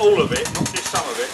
All of it, not just some of it.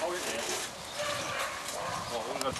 Hold it there. Oh, I'm gonna-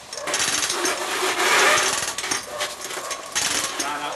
No, no.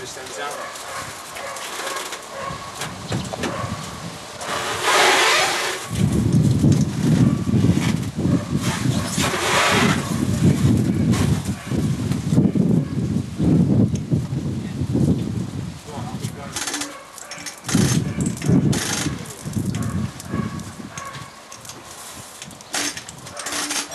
This stands out. Go on, I'll keep going.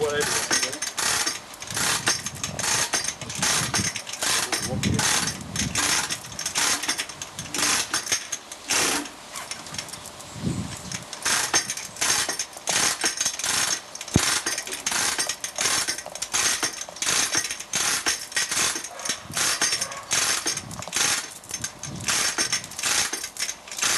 Whatever.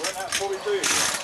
Weren't that 42?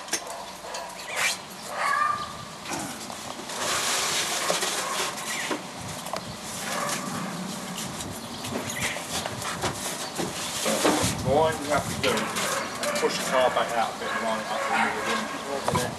All you have to do is push the car back out a bit and line it up in the middle.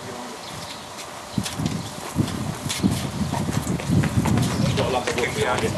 You've got a lump of wood behind it.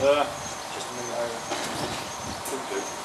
Uh, Just a minute over. could do.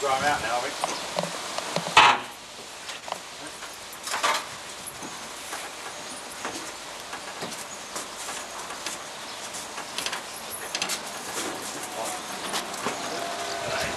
Well, I'm going to grow 'em out now, I think.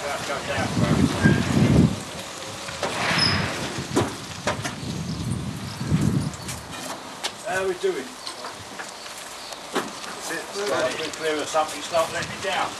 That's going down, bro. How are we doing? That's it. Start to clear of something, start letting it down.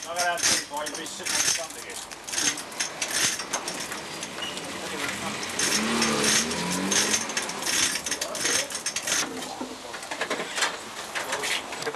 I'm going to have to while you'll be sitting on the front again.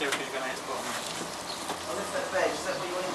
Still, you're going to hit the bottom. I that bed, is that what you want to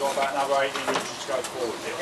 got about another 18 inches to go forward here.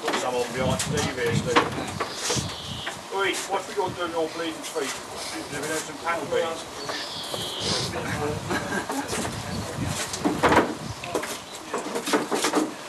Got some on behind Steve here, Steve. Oi, what's we got to do with your bleeding feet? Living out some panel beans.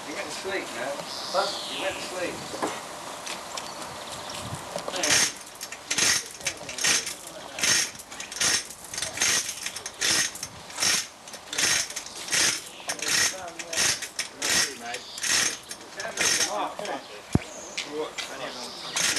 You went to sleep now. Huh? You went to sleep.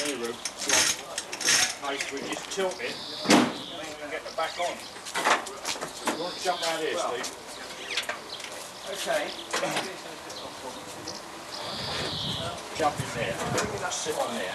Anyway, mate, we just tilt it, and then we can get the back on. You want to jump round here, Steve? Okay. Jump in there. Sit on there.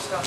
Side.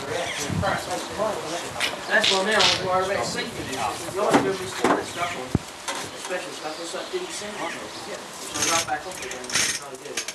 That's why now I'm worried about sinking it. You like to be still that stuff on, special stuff, it's like deep sink. So I got back up again and try to get it.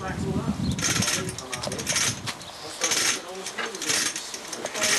Cracks all up. Then come out here. I started putting all the screws in, it's just sitting there.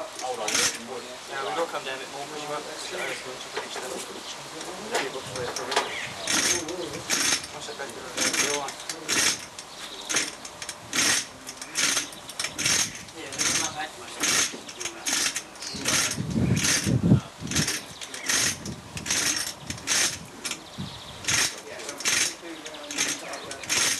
Hold on. Now we've got to come down a bit more because you won't be able to get over to finish that. Then you've got to wait for a minute. Once I go to the real one. Yeah, there's not that much.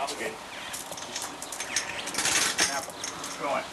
Up again. Now, right.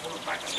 Pull it back a bit.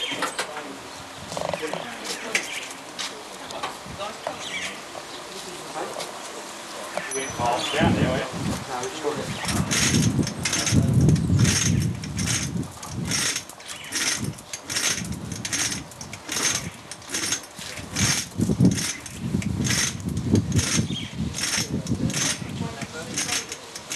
You ain't half down there, you? No, we just